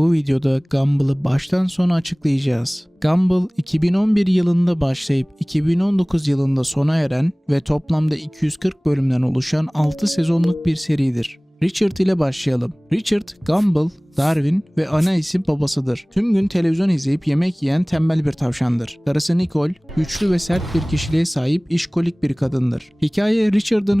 Bu videoda Gumball'ı baştan sona açıklayacağız. Gumball 2011 yılında başlayıp 2019 yılında sona eren ve toplamda 240 bölümden oluşan 6 sezonluk bir seridir. Richard ile başlayalım. Richard, Gumball, Darwin ve Anais'in babasıdır. Tüm gün televizyon izleyip yemek yiyen tembel bir tavşandır. Karısı Nicole, güçlü ve sert bir kişiliğe sahip işkolik bir kadındır. Hikaye Richard'ın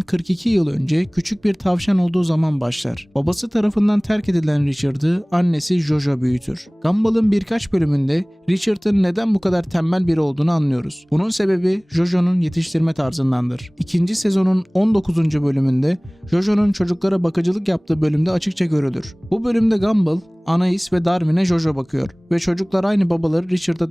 42 yıl önce küçük bir tavşan olduğu zaman başlar. Babası tarafından terk edilen Richard'ı annesi Jojo büyütür. Gumball'ın birkaç bölümünde Richard'ın neden bu kadar tembel biri olduğunu anlıyoruz. Bunun sebebi Jojo'nun yetiştirme tarzındandır. İkinci sezonun 19. bölümünde Jojo'nun çocuklara bakıcılık yaptığı bölümde açıkça görülür. Bu bölümde Gumball, Anais ve Darwin'e Jojo bakıyor ve çocuklar aynı babaları Richard'a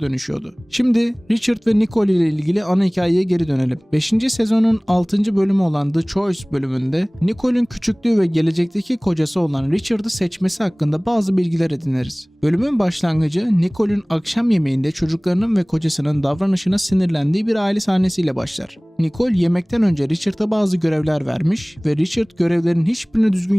dönüşüyordu. Şimdi Richard ve Nicole ile ilgili ana hikayeye geri dönelim. 5. sezonun 6. bölümü olan The Choice bölümünde Nicole'ün küçüklüğü ve gelecekteki kocası olan Richard'ı seçmesi hakkında bazı bilgiler ediniriz. Bölümün başlangıcı Nicole'ün akşam yemeğinde çocuklarının ve kocasının davranışına sinirlendiği bir aile sahnesiyle başlar. Nicole yemekten önce Richard'a bazı görevler vermiş ve Richard görevlerin hiçbirini düzgün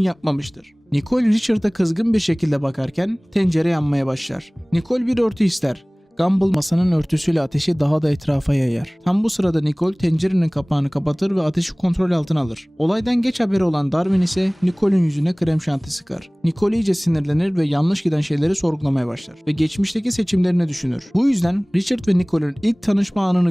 yapmamıştır. Nicole Richard'a kızgın bir şekilde bakarken tencere yanmaya başlar. Nicole bir örtü ister. Gumball masanın örtüsüyle ateşi daha da etrafa yayar. Tam bu sırada Nicole tencerenin kapağını kapatır ve ateşi kontrol altına alır. Olaydan geç haberi olan Darwin ise Nicole'ün yüzüne krem şanti sıkar. Nicole iyice sinirlenir ve yanlış giden şeyleri sorgulamaya başlar ve geçmişteki seçimlerini düşünür. Bu yüzden Richard ve Nicole'ün ilk tanışma anını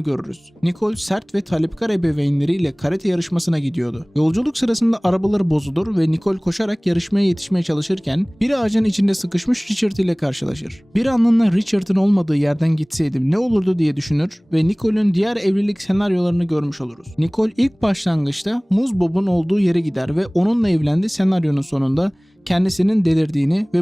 görürüz. Nicole sert ve talepkar ebeveynleriyle karate yarışmasına gidiyordu. Yolculuk sırasında arabaları bozulur ve Nicole koşarak yarışmaya yetişmeye çalışırken bir ağacın içinde sıkışmış Richard ile karşılaşır. Bir anlığına Richard'ın olmadığı yerden gitseydim ne olurdu diye düşünür ve Nicole'ün diğer evlilik senaryolarını görmüş oluruz. Nicole ilk başlangıçta Muz Bob'un olduğu yere gider ve onunla evlendi senaryonun sonunda kendisinin delirdiğini ve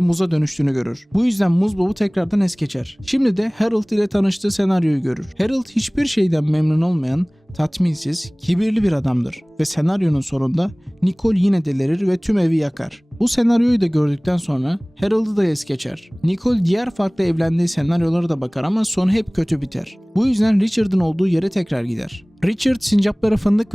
muza dönüştüğünü görür. Bu yüzden Muz Bob'u tekrardan es geçer. Şimdi de Harold ile tanıştığı senaryoyu görür. Harold hiçbir şeyden memnun olmayan, tatminsiz, kibirli bir adamdır ve senaryonun sonunda Nicole yine delirir ve tüm evi yakar. Bu senaryoyu da gördükten sonra Harold'ı da es geçer. Nicole diğer farklı evlendiği senaryolara da bakar ama sonu hep kötü biter. Bu yüzden Richard'ın olduğu yere tekrar gider. Richard sincaplara fındık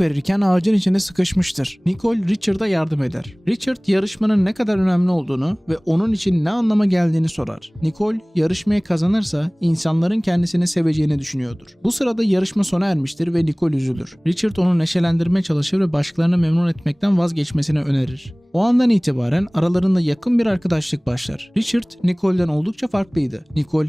verirken ağacın içinde sıkışmıştır. Nicole Richard'a yardım eder. Richard yarışmanın ne kadar önemli olduğunu ve onun için ne anlama geldiğini sorar. Nicole yarışmayı kazanırsa insanların kendisini seveceğini düşünüyordur. Bu sırada yarışma sona ermiştir ve Nicole üzülür. Richard onu neşelendirmeye çalışır ve başkalarını memnun etmekten vazgeçmesini önerir. O andan itibaren aralarında yakın bir arkadaşlık başlar. Richard, Nicole'den oldukça farklıydı. Nicole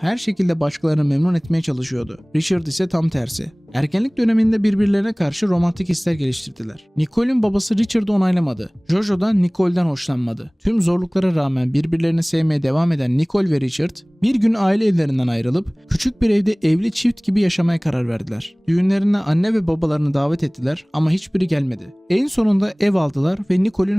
her şekilde başkalarını memnun etmeye çalışıyordu. Richard ise tam tersi. Ergenlik döneminde birbirlerine karşı romantik hisler geliştirdiler. Nicole'ün babası Richard'ı onaylamadı. Jojo da Nicole'den hoşlanmadı. Tüm zorluklara rağmen birbirlerini sevmeye devam eden Nicole ve Richard bir gün aile evlerinden ayrılıp küçük bir evde evli çift gibi yaşamaya karar verdiler. Düğünlerine anne ve babalarını davet ettiler ama hiçbiri gelmedi. En sonunda ev aldılar ve Nicole'ün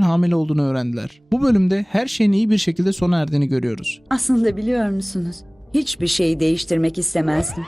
hamile olduğunu öğrendiler. Bu bölümde her şeyin iyi bir şekilde sona erdiğini görüyoruz. Aslında biliyor musunuz? Hiçbir şeyi değiştirmek istemezdim.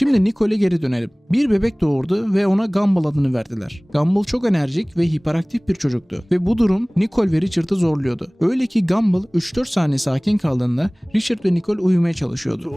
Şimdi Nicole'e geri dönelim. Bir bebek doğurdu ve ona Gumball adını verdiler. Gumball çok enerjik ve hiperaktif bir çocuktu ve bu durum Nicole ve Richard'ı zorluyordu. Öyle ki Gumball 3-4 saniye sakin kaldığında Richard ve Nicole uyumaya çalışıyordu.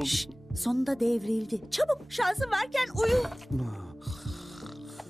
Sonunda devrildi. Çabuk şansın varken uyu.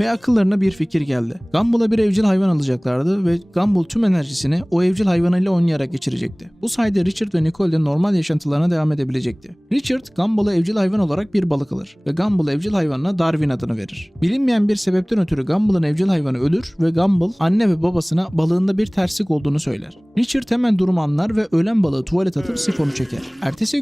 Ve akıllarına bir fikir geldi. Gumball'a bir evcil hayvan alacaklardı ve Gumball tüm enerjisini o evcil hayvanıyla oynayarak geçirecekti. Bu sayede Richard ve Nicole de normal yaşantılarına devam edebilecekti. Richard, Gumball'a evcil hayvan olarak bir balık alır ve Gumball evcil hayvanına Darwin adını verir. Bilinmeyen bir sebepten ötürü Gumball'ın evcil hayvanı ölür ve Gumball anne ve babasına balığında bir terslik olduğunu söyler. Richard hemen durumu anlar ve ölen balığı tuvalet atıp sifonu çeker. Ertesi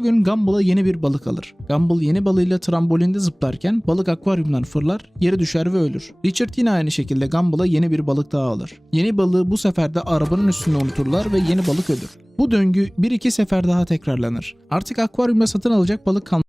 gün Gumball'a yeni bir balık alır. Gumball yeni balığıyla trambolinde zıplarken balık akvaryumdan fırlar, yere düşer ve ölür. Richard yine aynı şekilde Gumball'a yeni bir balık daha alır. Yeni balığı bu sefer de arabanın üstünde unuturlar ve yeni balık ölür. Bu döngü bir iki sefer daha tekrarlanır. Artık akvaryumda satın alacak balık kalmaz